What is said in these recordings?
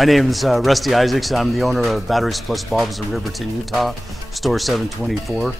My name is uh, Rusty Isaacs. I'm the owner of Batteries Plus Bulbs in Riverton, Utah, store 724.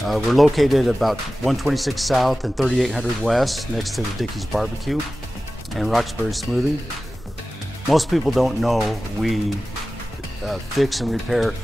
Uh, we're located about 126 South and 3800 West next to the Dickey's Barbecue and Roxberry Smoothie. Most people don't know we uh, fix and repair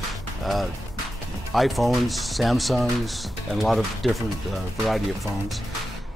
uh, iPhones, Samsungs, and a lot of different uh, variety of phones.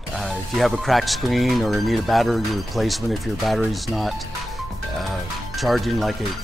Uh, if you have a cracked screen or need a battery replacement, if your battery's not charging like it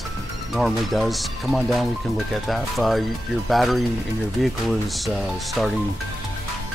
normally does, come on down, we can look at that. Uh, your battery in your vehicle is uh, starting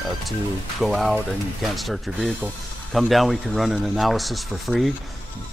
uh, to go out and you can't start your vehicle, come down, we can run an analysis for free.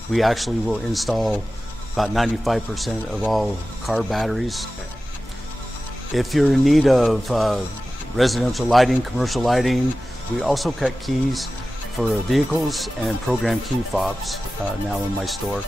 We actually will install about 95% of all car batteries. If you're in need of uh, residential lighting, commercial lighting, we also cut keys for vehicles and program key fobs uh, now in my store.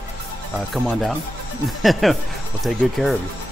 Uh, come on down. we'll take good care of you.